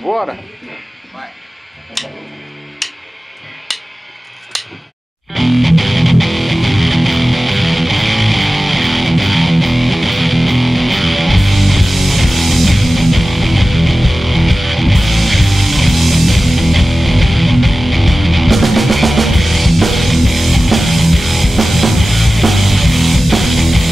Bora? Vai.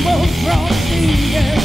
smoke from the air.